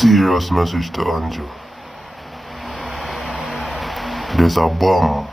Serious message to Andrew. There's a bomb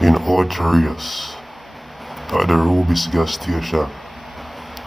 in Ocho Rios at the Rubis gas station.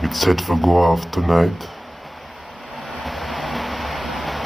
It's set for go off tonight.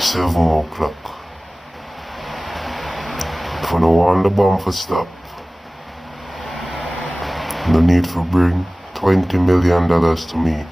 7 o'clock. For no one the bomb for stop. No need for bring 20 million dollars to me.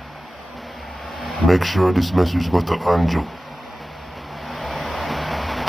Make sure this message got to Andrew.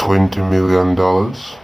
20 million dollars.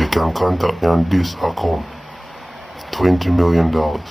You can contact me on this account. 20 million dollars.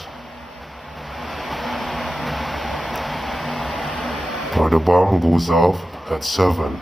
Or the bomb goes off at 7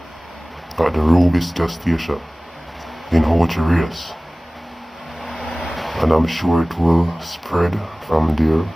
at the Rubis gas station in Ocho Rios. And I'm sure it will spread from there